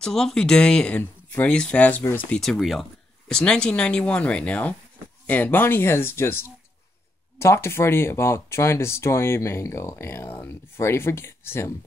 It's a lovely day in Freddy's Fazbear's Pizzeria. It's 1991 right now, and Bonnie has just talked to Freddy about trying to destroy Mangle, and Freddy forgives him.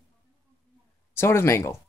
So does Mangle.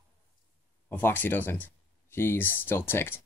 Well, Foxy doesn't. She's still ticked.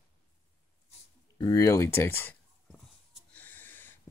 Really ticked.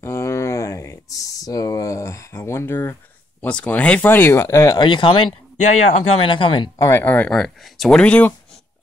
Alright, so, uh, I wonder what's going on. Hey, Freddy, uh, are you coming? Yeah, yeah, I'm coming, I'm coming. Alright, alright, alright. So, what do we do?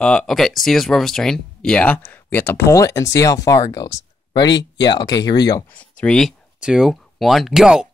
Uh, okay, see this rubber strain? Yeah. We have to pull it and see how far it goes. Ready? Yeah, okay, here we go. Three, two, one, go!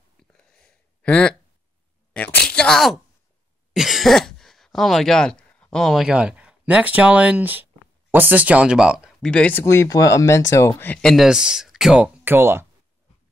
Oh my god. Oh my god. Next challenge. What's this challenge about? We basically put a Mento in this co cola.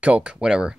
Coke, whatever.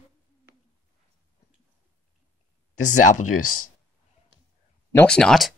This is apple juice. No, it's not.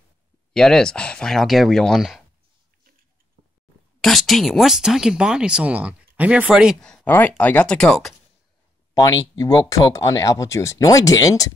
Yeah, it is. Fine, I'll get a real one. Gosh dang it, what's taking Bonnie so long? I'm here, Freddy. Alright, I got the Coke. Bonnie, you wrote Coke on the apple juice. No, I didn't.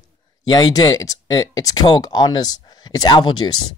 Yeah, you did. It's it, it's Coke on this. It's apple juice.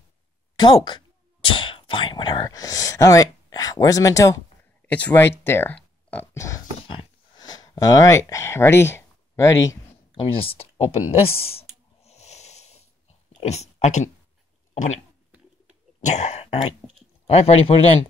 Coke. Fine, whatever. Alright, where's the Mento? It's right there. Uh, fine. Alright, ready? Ready. Let me just open this. If I can open it. Alright. Alright, Freddy, put it in.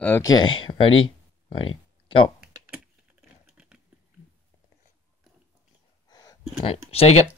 Okay, ready? Ready. Go. Alright, shake it.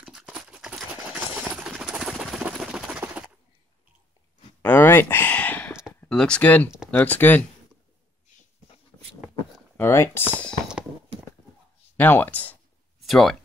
Alright. Looks good. Looks good. Alright. Now what? Throw it.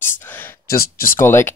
Just, just, just go like.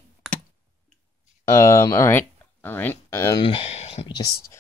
Um, alright. Alright. Um, let me just.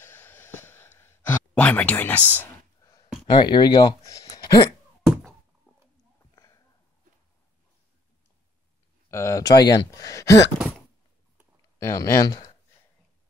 Why am I doing this? Alright, here we go. Uh, try again. oh, man.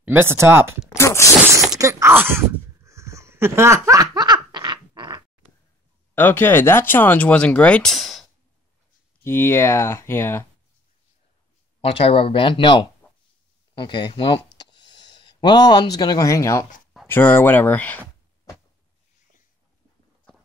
You missed the top. okay, that challenge wasn't great. Yeah, yeah. Want to try rubber band? No. Okay, well. Well, I'm just gonna go hang out. Sure, whatever.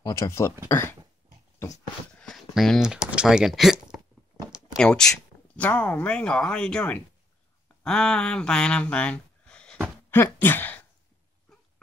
I'll flip. Man, try again. Ouch. So, Mangle, how you doing? I'm fine, I'm fine.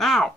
Ow!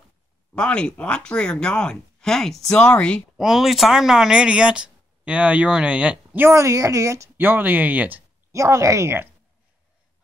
Bonnie, watch where you're going. Hey, sorry. Well, at least I'm not an idiot. Yeah, you're an idiot. You're the idiot. You're the idiot. You're the idiot.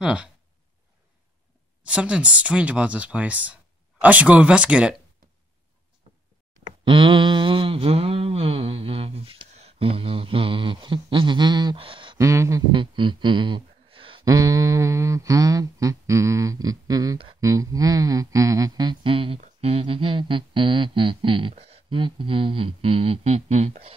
Huh. Something's strange about this place. I should go investigate it. Hey,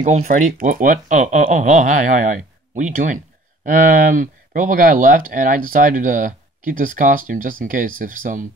Golden Freddy. What? What? Oh, oh, oh, oh, hi, hi, hi. What are you doing? Um, purple guy left, and I decided to keep this costume just in case if some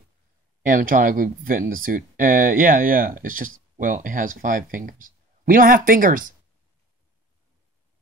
animatronic would fit in the suit. Uh, yeah, yeah. It's just well, it has five fingers. We don't have fingers.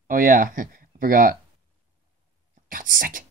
Oh yeah, I forgot. God's sake.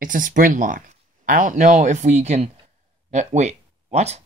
It's a spring lock. I don't know if we can. Uh, wait, what?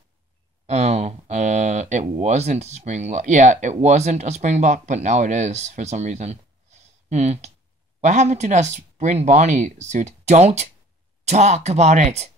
Oh, uh, it wasn't a spring lock. Yeah, it wasn't a spring lock, but now it is for some reason. Hmm. What happened to that spring Bonnie suit? Don't talk about it.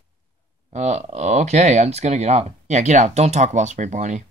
Uh, okay, I'm just gonna get out. Yeah, get out. Don't talk about Spring Bonnie.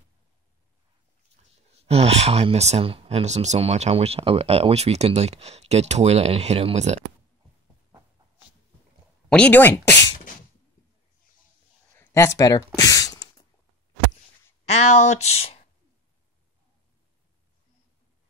I miss him. I miss him so much. I wish I, I wish we could like get toilet and hit him with it. What are you doing? That's better. Ouch.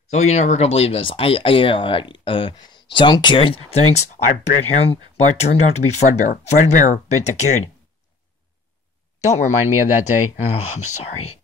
So you're never gonna believe this. I I uh, uh some kid thinks I bit him, but it turned out to be Fredbear. Fredbear bit the kid. Don't remind me of that day. Oh, I'm sorry.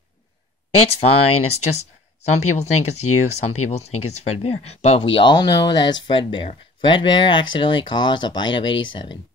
It's fine. It's just some people think it's you, some people think it's Fredbear. But we all know that it's Fredbear. Fredbear accidentally caused a bite of 87.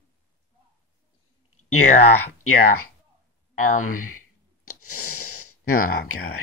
Yeah, yeah. Um. Oh, God.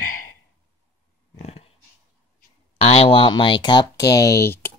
I want my cupcake.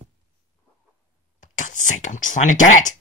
God's sake, I'm trying to get it!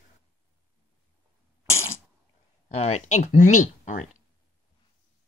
Alright, and me. Alright.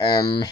Um.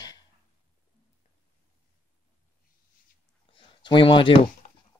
So what you want to do?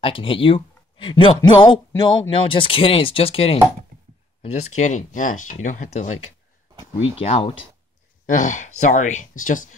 I can hit you? No, no, no, no. Just kidding. It's just kidding. I'm just kidding. Yes, you don't have to like freak out. Ugh, sorry. It's just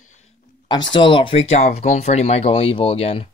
I'm still a little freaked out of Golden Freddy might go evil again.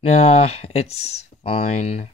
Nah, it's fine.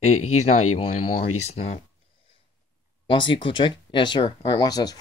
It, he's not evil anymore. He's not. Want to see a cool trick? Yeah, sure. All right, watch this.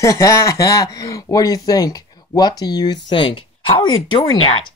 what do you think? What do you think? How are you doing that?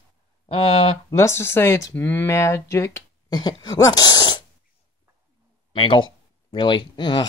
Uh, let's just say it's magic. Mangle. Really? Ugh,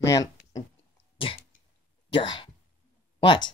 man. Yeah. What?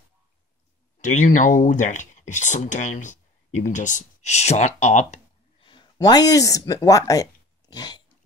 Do you know that sometimes you can just Shut up. Why is why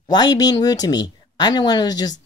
why are you being rude to me? I'm the one who's just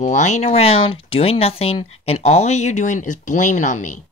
lying around doing nothing, and all of you doing is blaming on me.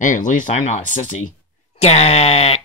Hey, at least I'm not a sissy. Gah!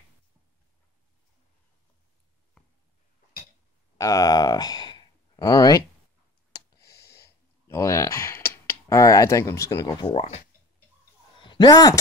Uh, all right. Oh yeah. All right, I think I'm just gonna go for a walk. Nah.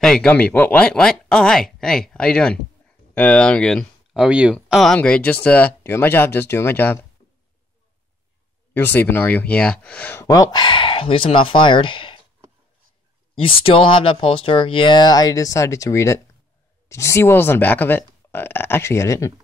Hey, Gummy. What? What? What? Oh, hi. Hey, how you doing? Uh, I'm good. How are you? Oh, I'm great. Just uh, doing my job. Just doing my job. You're sleeping, are you? Yeah. Well, at least I'm not fired. You still have that poster? Yeah, I decided to read it. Did you see what was on the back of it? Uh, actually, I didn't.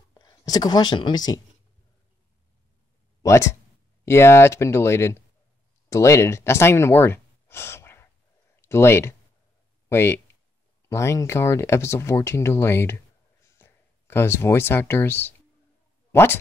That's a good question. Let me see. What? Yeah, it's been deleted. Deleted? That's not even a word. Delayed. Wait. Lion Guard episode 14 delayed. Because voice actors. What?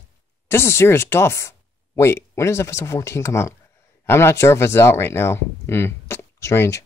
This is serious stuff. Wait, when does episode 14 come out? I'm not sure if it's out right now. Hmm. Strange.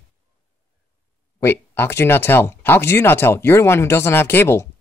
Wait, how could you not tell? How could you not tell? You're the one who doesn't have cable.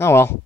Oh well.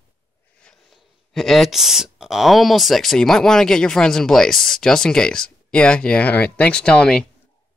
It's almost six, so you might want to get your friends in place, just in case. Yeah, yeah, alright. Thanks for telling me.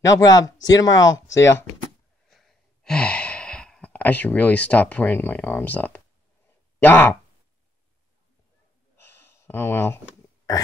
No problem. See you tomorrow. See ya. I should really stop putting my arms up. Ah! Oh well.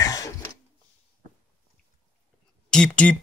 deep, deep.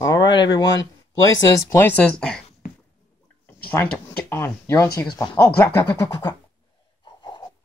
Alright, everyone. Places, places. trying to get on? You're on secret spot. Oh, crap, crap, crap, crap, crap, crap.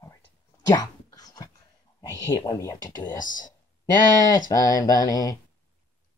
Alright. Yeah. I hate when we have to do this. Yeah, it's fine, Bunny.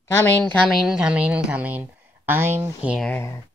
Coming, coming, coming, coming. I'm here.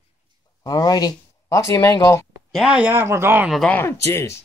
Alrighty. Foxy and Mangle. Yeah, yeah, we're going, we're going. Jeez.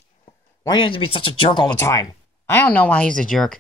Why do you have to be such a jerk all the time? I don't know why he's a jerk.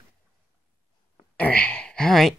Alright.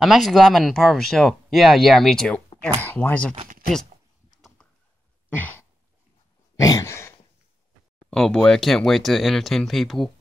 I'm actually glad I'm part of the show. Yeah, yeah, me too. Why is it pissed? Man. Oh boy, I can't wait to entertain people.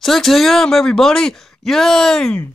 6 a.m. everybody! Yay!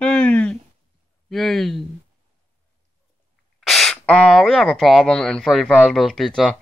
Yay! Yay! Uh, we have a problem in Freddy Fazbear's Pizza.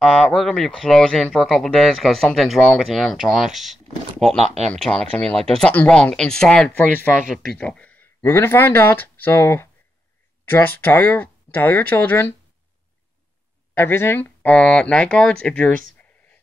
Uh, we're gonna be closing for a couple days because something's wrong with the animatronics. Well, not animatronics, I mean, like, there's something wrong inside Freddy's Fazbear's Pizza. We're gonna find out, so just tell your tell your children everything. Uh, night guards, if you're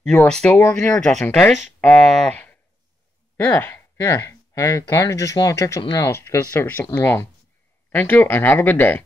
you are still working here, just in case. Uh, yeah, yeah. I kind of just want to check something else because there's something wrong. Thank you, and have a good day.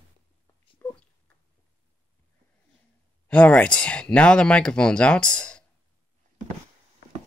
Alright, now the microphone's out.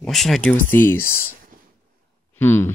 What should I do with these? Hmm.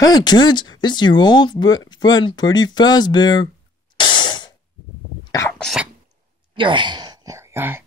Hey kids, it's your old fr- friend Freddy Fazbear. Yeah, there we are.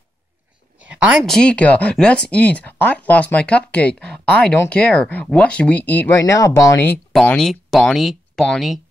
I'm Chica. Let's eat. I lost my cupcake. I don't care. What should we eat right now, Bonnie? Bonnie? Bonnie? Bonnie?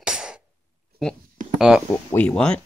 Uh, wait, what?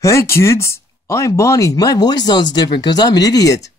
Hey kids, I'm Bonnie. My voice sounds different because I'm an idiot.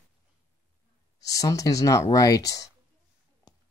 Something's not right.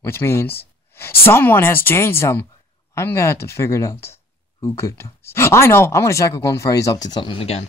Which means someone has changed them. I'm gonna have to figure it out. Who could? I know. I'm gonna check if Golden Freddy's up to something again.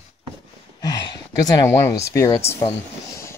Good thing I'm one of the spirits from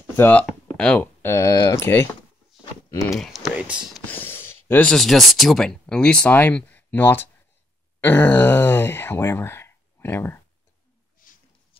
the. Oh, uh, okay. Mm, great. This is just stupid. At least I'm not. Uh, whatever. Whatever.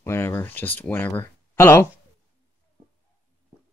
Whatever. Just whatever. Hello.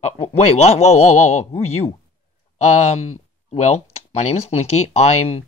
Uh, wait, what? Whoa, whoa, whoa, whoa. Who are you? Um, well, my name is Blinky. I'm.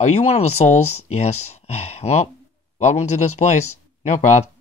Are you one of the souls? Yes. Well, welcome to this place. No problem.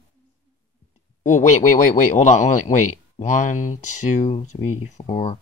Oh, wait, wait, wait, wait. Hold on. Wait, wait. One, two, three, four.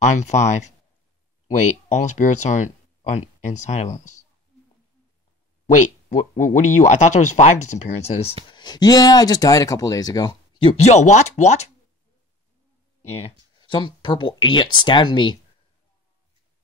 I'm five. Wait, all spirits aren't on inside of us. Wait, what? What are you? I thought there was five disappearances. Yeah, I just died a couple days ago. Yo, yo, what? What? Yeah, some purple idiot stabbed me.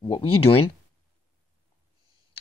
What were you doing?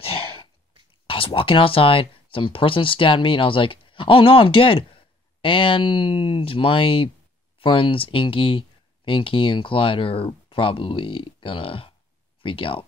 I was walking outside. Some person stabbed me, and I was like, "Oh no, I'm dead." And my friends Inky, Pinky, and Clyde are probably gonna freak out.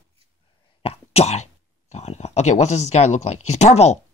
God. it. Got. Okay, what does this guy look like? He's purple.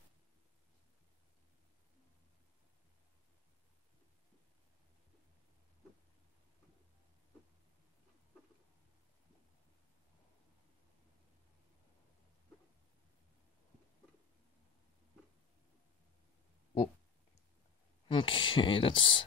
Okay, that's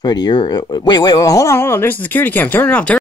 prettier. Wait, wait, wait, hold on, hold on. There's the security cam. Turn it off. Turn.